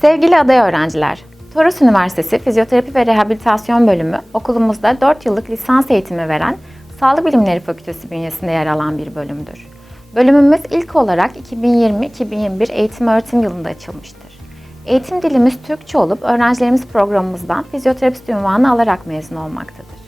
Sevgili aday öğrenciler, Toros Üniversitesi Fizyoterapi ve Rehabilitasyon Bölümü okulumuzda 4 yıllık lisans eğitimi veren Sağlık Bilimleri Fakültesi bünyesinde yer alan bir bölümdür. Bölümümüz ilk olarak 2020-2021 eğitim öğretim yılında açılmıştır. Eğitim dilimiz Türkçe olup öğrencilerimiz programımızdan fizyoterapist ünvanı alarak mezun olmaktadır.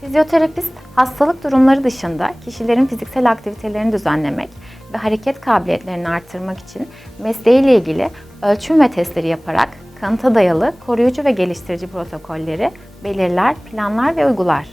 Fizyoterapist, hastalık durumları dışında kişilerin fiziksel aktivitelerini düzenlemek ve hareket kabiliyetlerini arttırmak için mesleğiyle ilgili ölçüm ve testleri yaparak kanıta dayalı koruyucu ve geliştirici protokolleri belirler, planlar ve uygular.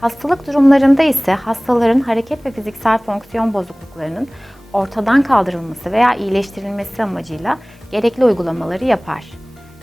Hastalık durumlarında ise hastaların hareket ve fiziksel fonksiyon bozukluklarının ortadan kaldırılması veya iyileştirilmesi amacıyla gerekli uygulamaları yapar.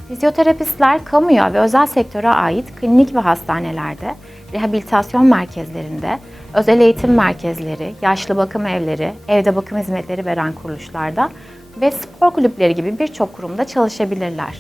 Fizyoterapistler kamuya ve özel sektöre ait klinik ve hastanelerde, rehabilitasyon merkezlerinde, özel eğitim merkezleri, yaşlı bakım evleri, evde bakım hizmetleri veren kuruluşlarda ve spor kulüpleri gibi birçok kurumda çalışabilirler.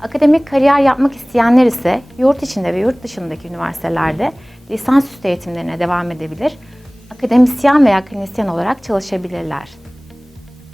Akademik kariyer yapmak isteyenler ise yurt içinde ve yurt dışındaki üniversitelerde lisansüstü eğitimlerine devam edebilir, akademisyen veya klinisyen olarak çalışabilirler.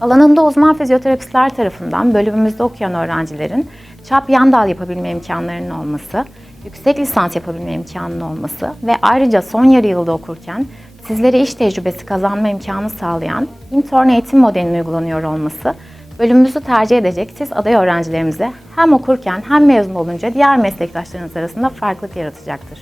Alanında uzman fizyoterapistler tarafından bölümümüzde okuyan öğrencilerin çap yan dal yapabilme imkanlarının olması, yüksek lisans yapabilme imkanının olması ve ayrıca son yarı yılda okurken sizlere iş tecrübesi kazanma imkanı sağlayan intern eğitim modelinin uygulanıyor olması, bölümümüzü tercih edecek siz aday öğrencilerimize hem okurken hem mezun olunca diğer meslektaşlarınız arasında farklılık yaratacaktır.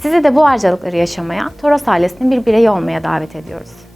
Sizi de bu harcalıkları yaşamaya, Toros ailesinin bir bireyi olmaya davet ediyoruz.